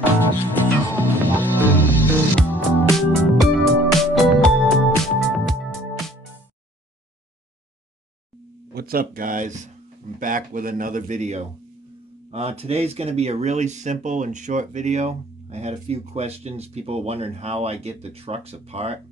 What's up guys? I'm back with another video. Uh, today's going to be a really simple and short video. I had a few questions. People wondering how I get the trucks apart.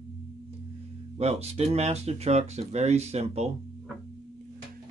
Well, Spin Master trucks are very simple.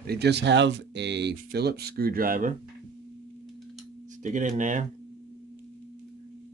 They just have a Phillips screwdriver. Stick it in there.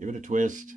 Give it a twist.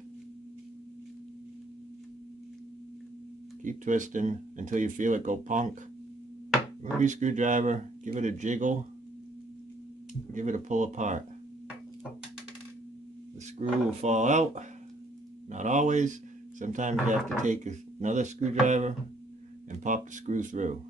Keep twisting until you feel it go punk. Your screwdriver, give it a jiggle, give it a pull apart. The screw will fall out, not always. Sometimes you have to take another screwdriver and pop the screw through.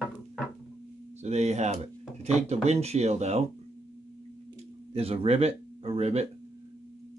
So there you have it. To take the windshield out, there's a rivet, a rivet,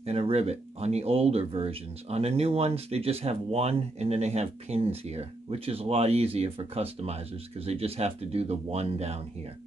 and a rivet on the older versions. On the new ones, they just have one and then they have pins here, which is a lot easier for customizers because they just have to do the one down here.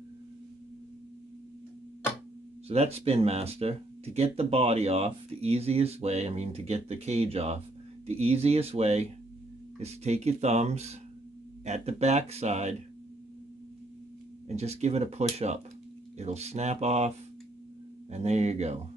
So that's Spin Master. To get the body off, the easiest way, I mean to get the cage off, the easiest way is to take your thumbs at the back side and just give it a push up. It'll snap off and there you go.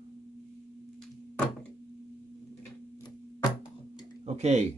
Okay,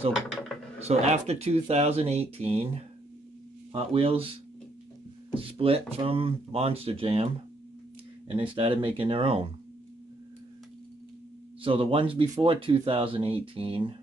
so so after 2018, Hot Wheels split from Monster Jam and they started making their own. So the ones before 2018,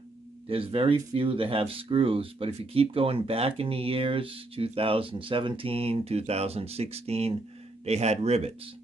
there's very few that have screws, but if you keep going back in the years, 2017, 2016, they had rivets.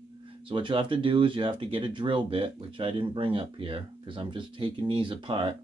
So what you have to do is you have to get a drill bit, which I didn't bring up here because I'm just taking these apart.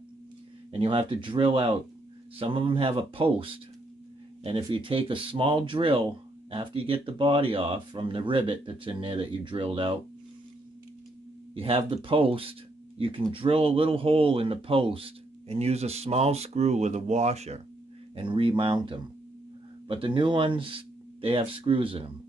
And you'll have to drill out. Some of them have a post. And if you take a small drill after you get the body off from the rivet that's in there that you drilled out, you have the post. You can drill a little hole in the post and use a small screw with a washer and remount them. But the new ones, they have screws in them.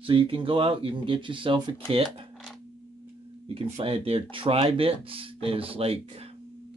So you can go out, you can get yourself a kit. You can find their tri bits. There's like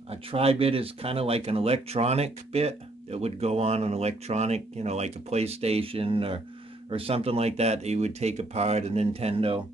a tri bit is kind of like an electronic bit that would go on an electronic, you know, like a PlayStation or or something like that. You would take apart a Nintendo.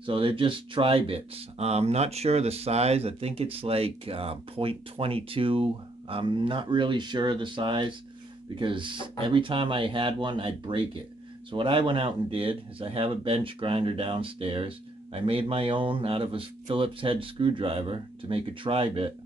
So they're just tri bits. I'm not sure the size. I think it's like uh, 0.22. I'm not really sure the size because every time I had one, I'd break it. So what I went out and did is I have a bench grinder downstairs. I made my own out of a Phillips head screwdriver to make a tri-bit.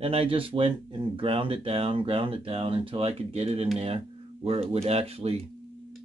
And I just went and ground it down, ground it down until I could get it in there where it would actually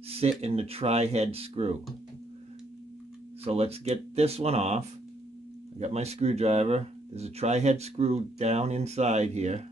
sit in the tri-head screw. So let's get this one off. I got my screwdriver. There's a tri-head screw down inside here.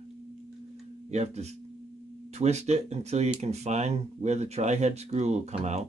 You have to twist it until you can find where the tri-head screw will come out.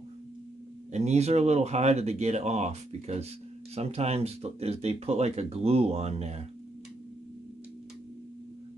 And these are a little harder to get off because sometimes they put like a glue on there.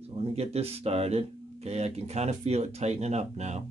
So let me get this started. Okay, I can kind of feel it tightening up now.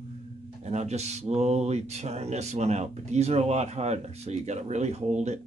And I'll just slowly turn this one out. But these are a lot harder, so you got to really hold it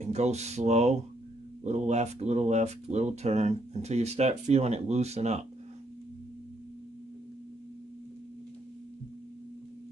and go slow. Little left, little left, little turn until you start feeling it loosen up.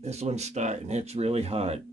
This one's starting. It's really hard.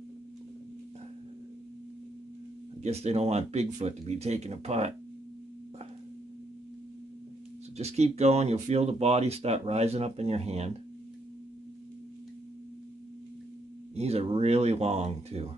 I guess they don't want Bigfoot to be taken apart. So just keep going. You'll feel the body start rising up in your hand. These are really long too.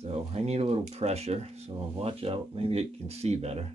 So I need a little pressure. So watch out. Maybe it can see better.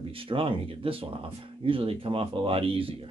Be strong to get this one off. Usually they come off a lot easier.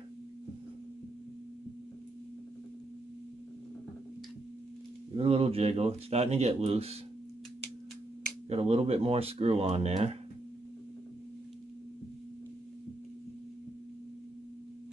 Give it a little jiggle. It's starting to get loose. Got a little bit more screw on there.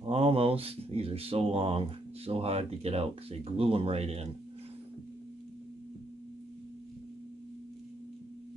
Almost. These are so long. So hard to get out because they glue them right in.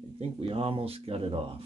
I think we almost got it off.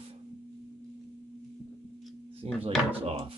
Seems like it's off.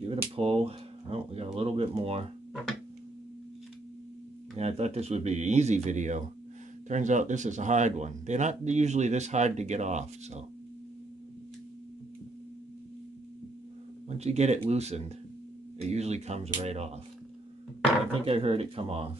Give it a pull. Oh, we got a little bit more. Yeah, I thought this would be an easy video. Turns out this is a hard one. They're not usually this hard to get off, so. Once you get it loosened, it usually comes right off. I think I heard it come off.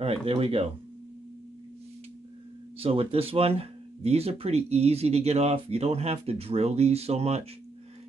All right, there we go. So with this one, these are pretty easy to get off. You don't have to drill these so much.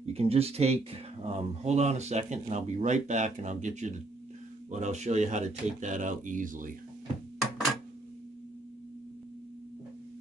You can just take, um, hold on a second, and I'll be right back, and I'll get you to, what I'll show you how to take that out easily.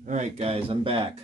All right, guys, I'm back.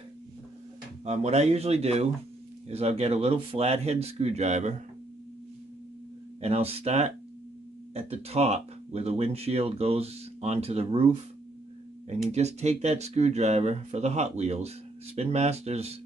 Um, what I usually do is I'll get a little flathead screwdriver, and I'll start at the top where the windshield goes onto the roof and you just take that screwdriver for the Hot Wheels. Spin Masters,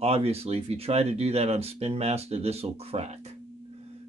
obviously, if you try to do that on Spin Master, this will crack.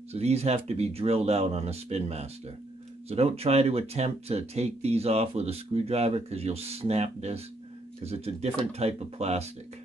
So these have to be drilled out on a Spin Master. So don't try to attempt to take these off with a screwdriver because you'll snap this because it's a different type of plastic.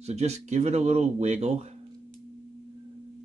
So just give it a little wiggle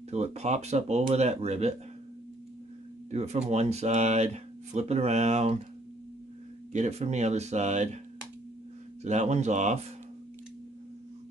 till it pops up over that rivet. Do it from one side, flip it around, get it from the other side. So that one's off.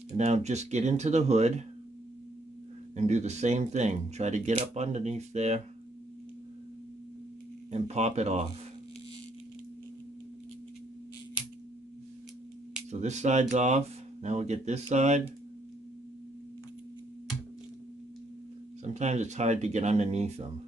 And now just get into the hood and do the same thing. Try to get up underneath there and pop it off. So this side's off. Now we'll get this side. Sometimes it's hard to get underneath them.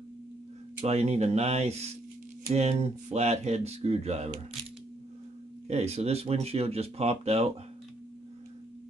That's why you need a nice thin flathead screwdriver. Okay, so this windshield just popped out.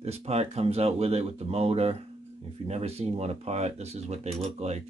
This part comes out with it with the motor. If you've never seen one apart, this is what they look like.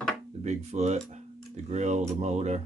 The Bigfoot, the grill, the motor,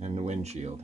and the windshield.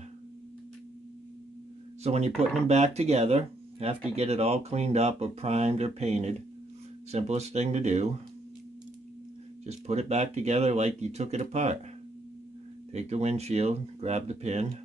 So when you're putting them back together, after you get it all cleaned up or primed or painted, simplest thing to do, just put it back together like you took it apart. Take the windshield, grab the pin,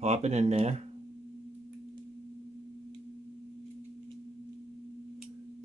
pop it in there.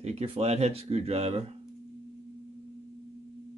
Take your flathead screwdriver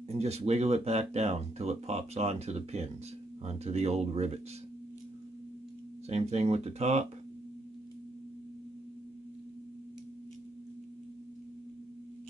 and just wiggle it back down until it pops onto the pins, onto the old rivets. Same thing with the top.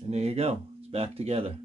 And there you go. It's back together.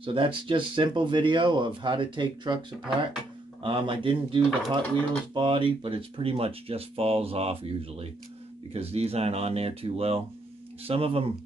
So that's just simple video of how to take trucks apart. Um, I didn't do the Hot Wheels body, but it's pretty much just falls off usually because these aren't on there too well. Some of them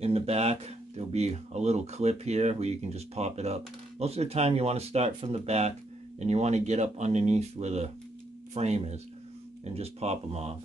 in the back, there'll be a little clip here where you can just pop it up. Most of the time you want to start from the back and you want to get up underneath where the frame is and just pop them off.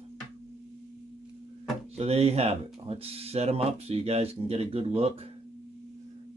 So there you have it. Let's set them up so you guys can get a good look.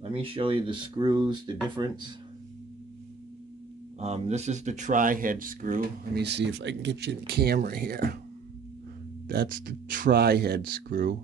Let me show you the screws, the difference. Um, this is the tri-head screw. Let me see if I can get you in camera here. That's the tri-head screw.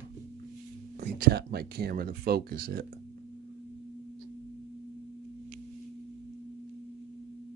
Let me tap my camera to focus it.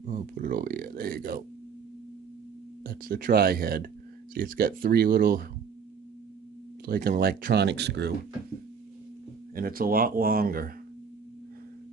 I'll put it over here. There you go. That's the tri-head. See, it's got three little, it's like an electronic screw. And it's a lot longer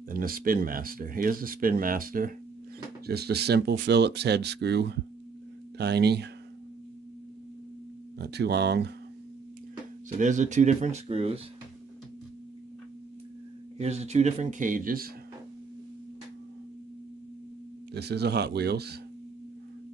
than the Spin Master. Here's the Spin Master. Just a simple Phillips head screw. Tiny. Not too long. So there's the two different screws. Here's the two different cages. This is a Hot Wheels.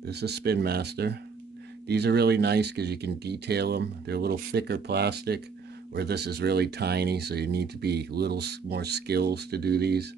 This is a Spin Master. These are really nice because you can detail them. They're a little thicker plastic where this is really tiny, so you need to be a little more skills to do these.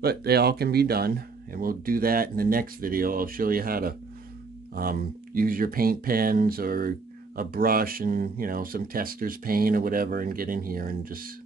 But they all can be done, and we'll do that in the next video. I'll show you how to um, use your paint pens or a brush and, you know, some Testors paint or whatever and get in here and just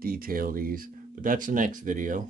detail these. But that's the next video.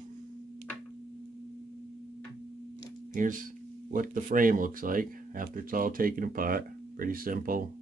Here's what the frame looks like after it's all taken apart. Pretty simple.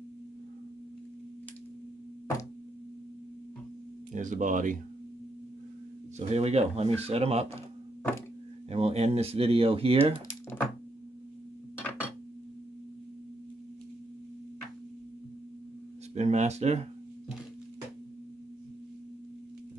is the body. So here we go. Let me set them up. And we'll end this video here. Spin Master.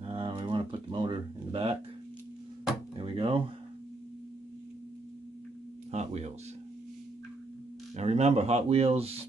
Uh, we want to put the motor in the back. There we go. Hot Wheels. Now remember, Hot Wheels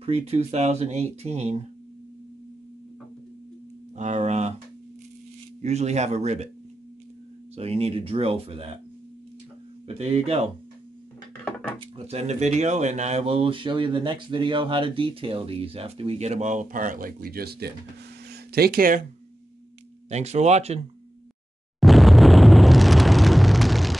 pre-2018 usually have a rivet. So you need a drill for that. But there you go. Let's end the video and I will show you the next video how to detail these after we get them all apart like we just did. Take care. Thanks for watching.